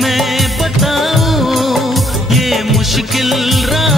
मैं बताऊँ ये मुश्किल रहा